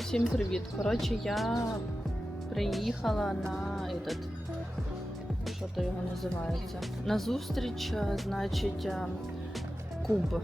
всім привіт. Коротше, я приїхала на этот, що то його називається? На зустріч, е, значить, е, куб.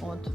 От.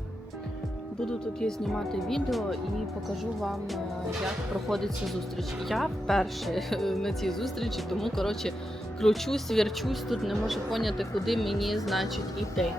Буду тут я знімати відео і покажу вам, е, як проходить ця зустріч. Я вперше на цій зустрічі, тому коротше кручусь, вірчусь, тут не можу поняти, куди мені значить іти.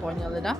Поняли, да?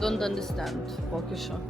Don't understand поки що.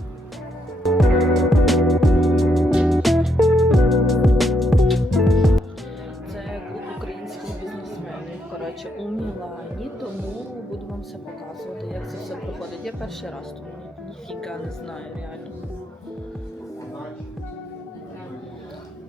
Тому все показувати, як це все проходить. Я перший раз тут ніфіга не знаю реально.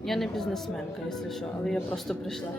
Я не бізнесменка, якщо що, але я просто прийшла.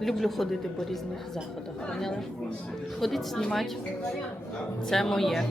Люблю ходити по різних заходах, Поняла? Ходить, знімати. Це моє.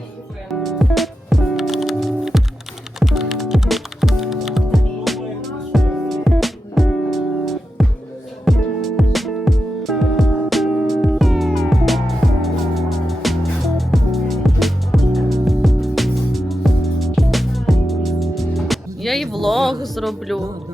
Влог зроблю.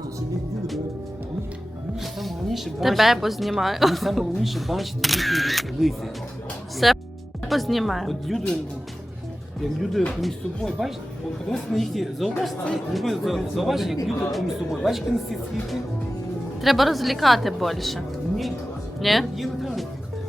Тебе познімаю. найголовніше бачити їхні лиця. Все познімаю. От люди, як люди поміж собою, бачите, подивися на їхні зауважте, зауважте, як люди поміж собою. Бачиш, які носять світи? Треба розлікати більше. Ні. Ні? Не треба.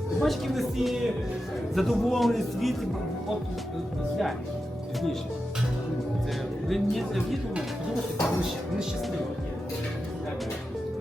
Ти бачиш, які в нас є задоволені світи, от зв'язки пізніше. Відомо, подумати, вони щасливі.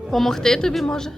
Помогти тобі може?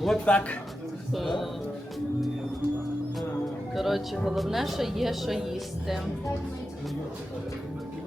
От так. Коротше, головне, що є, що їсти.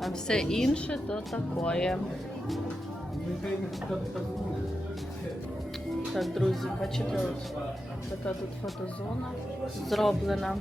А все інше то такое. Так, друзі, бачите, така тут фотозона зроблена.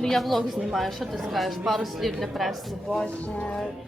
Ну, я влог знімаю, що ти скажеш? Пару слів для преси. Боже,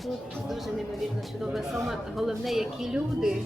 тут дуже неймовірно чудово. Саме головне, які люди.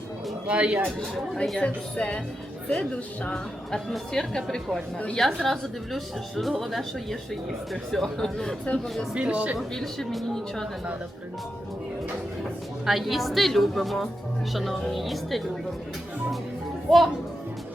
А як же? А Це як же? все. Це душа. Атмосферка прикольна. І я зразу дивлюся, що головне, що є, що їсти. Все. Це обов'язково. Більше, більше мені нічого не треба, в принципі. А їсти любимо. Шановні, їсти любимо. О!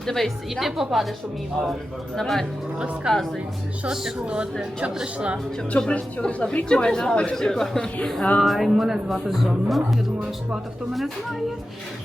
Дивись, і ти попадеш у мій блог. Давай, розказуй, що ти, хто ти, що прийшла? Що прийшла? прийшла? Прикольно. А, і Мене звати Жанна. Я думаю, що багато хто мене знає.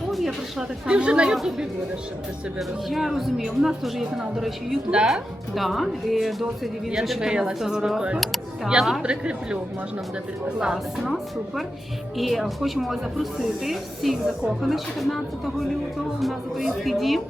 От я прийшла так само. Ти вже на Ютубі будеш, щоб ти собі Я розумію. У нас теж є канал, до речі, Ютуб. Да? Да, і досить він Я дивилася 14 року. спокійно. Я тут прикріплю, можна буде підписати. Класно, супер. І хочемо вас запросити всіх закоханих 14 лютого. У нас український дім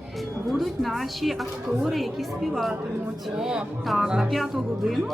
будуть наші актори, які співатимуть. О, Так, на п'яту годину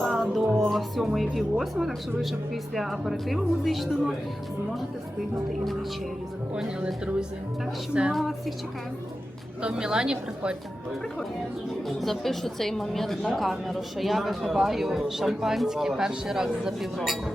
а, до сьомої пів восьмої, так що ви ще після аперитиву музичного зможете встигнути і на вечерю. Поняли, друзі. Так що Все. ми вас всіх чекаємо. То в Мілані приходьте. Запишу цей момент на камеру, що я випиваю шампанське перший раз за півроку.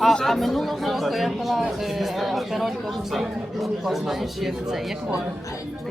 А, а минулого року я пила е, апероль Козак. знаєш, як це, як воно.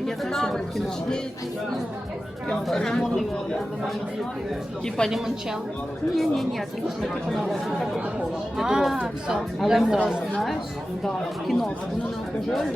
Я в кіно. Типа лімончел. Ні, ні, ні, це просто типу на А, все. Але зразу. знаєш, да, кіно, воно не алкогольне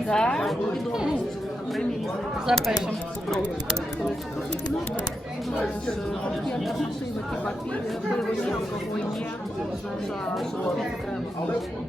і. Да? Відомо. Премії. Запишемо.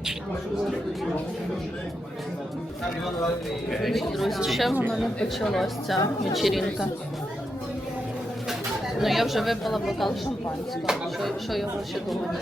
Такі Друзі, ще воно не почалось, ця вечірінка. Ну я вже випила бокал шампанського. Що, що його ще думати?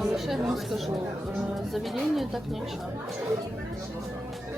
Але що я вам скажу? Е, Заведення так нічого.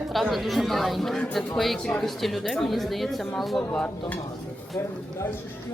Правда, дуже маленьке. Для такої кількості людей, мені здається, мало варто.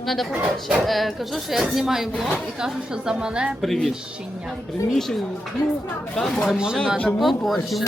Надо побольше. Е, кажу, що я знімаю влог і кажу, що за мале Привіт. приміщення. Приміщення, ну, там Побольше замале, надо, чому? побольше. Чому?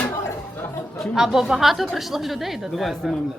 Чому? Або багато прийшло людей до Давай тебе. знімаємо.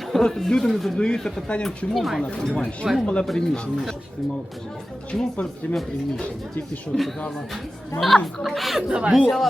Просто люди не задаються питанням, чому мале приміщення? Чому мале приміщення? Ти мало приміщення. Чому пряме приміщення? Тільки що сказала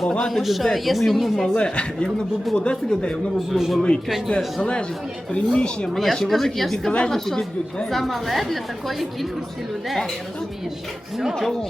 Бо багато людей, тому йому мале. Як воно б було 10 людей, воно б було велике. Це залежить приміщення, мале чи велике від залежності від людей. замале для такої кількості людей, розумієш? Ну нічого,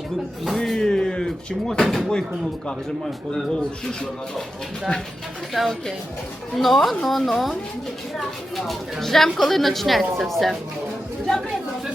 ми вчимося з своїх помилках, вже маємо по голову шишу. Все окей. Ну, ну, ну. Ждем, коли почнеться все.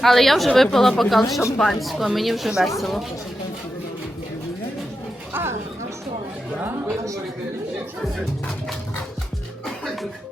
Але я вже випила бокал шампанського, мені вже весело.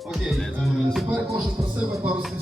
Окей, е, тепер кожен про себе пару слів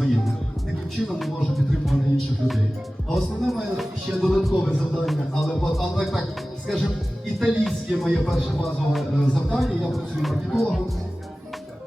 своїми. Таким чином ми можемо підтримувати інших людей. А основне моє ще додаткове завдання, але але так, скажімо, італійське моє перше базове е, завдання. Я працюю маркетологом,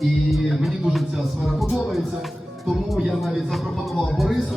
і мені дуже ця сфера подобається. Тому я навіть запропонував Борису,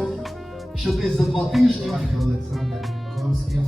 що десь за два тижні Олександр Ковський.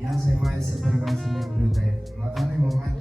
Я займаюся перевезенням людей. На даний момент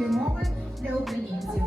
італійської мови для українців.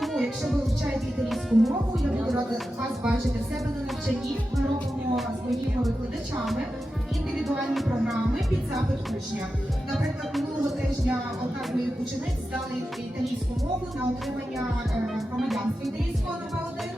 Тому, якщо ви вивчаєте італійську мову, я буду рада вас бачити в себе на навчанні. Ми робимо з моїми викладачами індивідуальні програми під запит учня. Наприклад, минулого тижня одна моїх учениць здали італійську мову на отримання е, громадянства італійського на В1.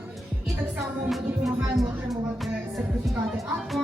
І так само ми допомагаємо отримувати сертифікати А2.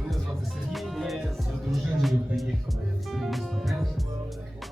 Мене звати Сергій, ми з дружиною приїхали з міста Брент.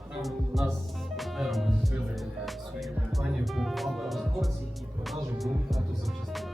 Там нас з партнерами відкрили свою компанію по авторозборці і продажу автозапчастин.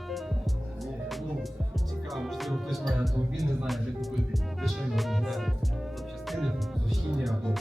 Ну, цікаво, можливо, хтось має автомобіль, не знає, де купити дешеві оригінальні запчастини, зрощення або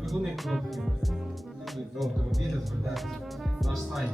двигуни коробки до автомобіля звертайтеся. Наш сайт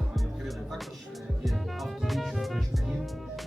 ми відкрили також є авторічу.ін,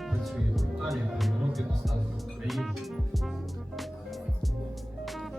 працює в Італії, в Європі, доставка в Україну.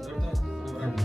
Звертайтеся, ми раді.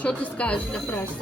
Що ти скажеш для преси?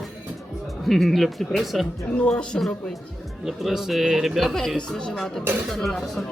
Для пресса, Ну а що робити? для прессы, Треба ребятки, якось виживати, бо це нелегко.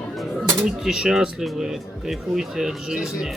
будьте счастливы, кайфуйте от жизни,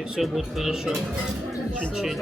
и все будет хорошо. Чин-чин.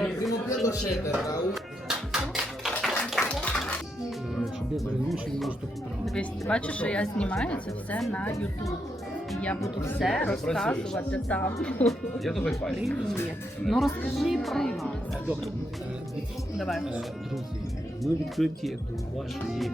Дивись, ти бачиш, що я знімаю це все на YouTube. І я буду все розказувати там. Я до Wi-Fi. Привіт. Ну розкажи про нас. Добре. Давай. Е, Друзі, ми відкриті до вашої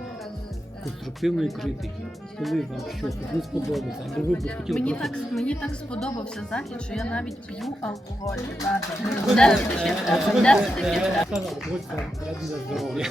конструктивної критики. Коли вам щось не сподобається, або ви б хотіли Мені просто- так мені так сподобався захід, що я навіть п'ю алкоголь. ребята. Де це таке? Де це таке? Сказав, ось це здоров'я.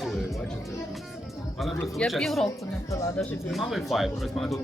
Я півроку не пила, навіть більше. Нема Wi-Fi, бо щось в мене тут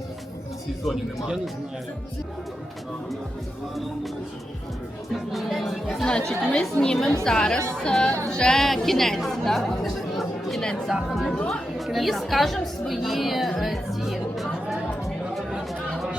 в цій зоні Я немає. не знаю. Значить, ми знімемо зараз е, вже кінець, так? Кінець заходу. І скажемо свої е, ці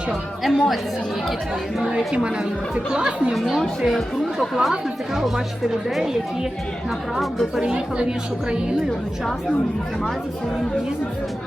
Що? емоції, які твої. Ну, які мене емоції? Класні емоції, круто, класно, цікаво бачити людей, які направду переїхали в іншу країну і одночасно займаються своїм бізнесом.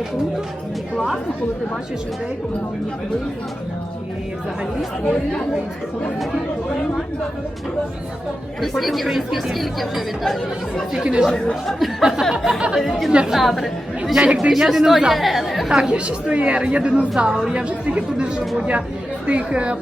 Це круто і класно, коли ти бачиш людей, коли на одній хвилі і взагалі політику. Приходьте в. Скільки вже в Італії? Тільки не живуть. Динозаври. Я як я динозавр. Так, я ще стоєр, я динозавр. Я вже стільки тут не живу. Я тих, е,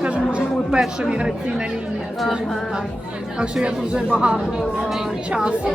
скажімо, можливо, перша міграційна лінія. скажімо так. Що я тут вже багато е, часу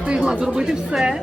встигла зробити все.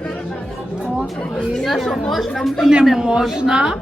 От, і Все, що можна, і не можна.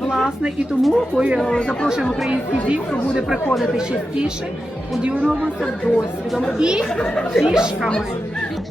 Власне, і тому е, запрошуємо український дім, хто буде приходити частіше, поділимося досвідом і фішками.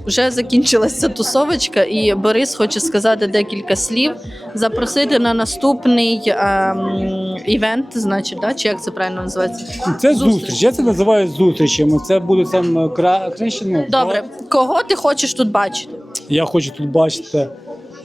Вже закінчилася тусовочка, і Борис хоче сказати декілька слів, запросити на наступний ем, івент, значить, да? чи як це правильно називається? Це зустріч. Я це називаю зустрічами. Це буде сам е, кра... краще. Ну, Добре, кого ти хочеш тут бачити? Я хочу тут бачити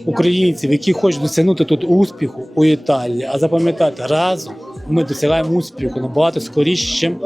українців, які хочуть досягнути тут успіху у Італії. А запам'ятати, разом ми досягаємо успіху набагато скоріше, ніж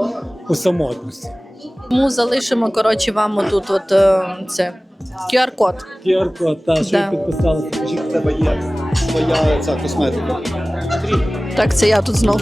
у самотності. Тому залишимо коротше вам отут от е, це QR-код. QR-код, та що Да. підписалися. У тебе є своя ця косметика. Так, це я тут знов.